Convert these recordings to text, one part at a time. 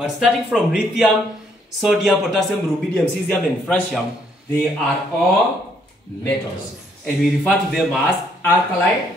But starting from lithium, sodium, potassium, rubidium, cesium, and francium, they are all metals. And we refer to them as alkaline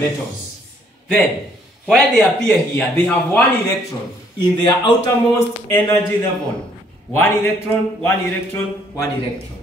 metals. Then, where they appear here, they have one electron in their outermost energy level. One electron, one electron, one electron.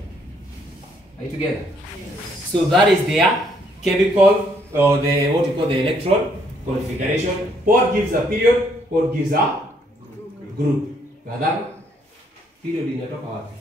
Are you together? Yes. So that is their chemical, uh, or the what you call the electron configuration. What gives a period? What gives a group? Nadhani period inatoka wapi?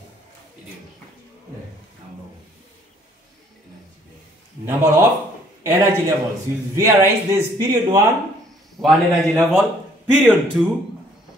Number of energy levels. You realize this period one, one energy level. Period two,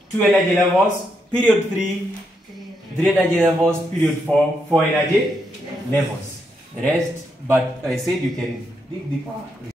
two energy levels. Period three, three energy levels. Period four, four energy levels. The rest, but I said you can dig deeper.